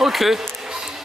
Okay.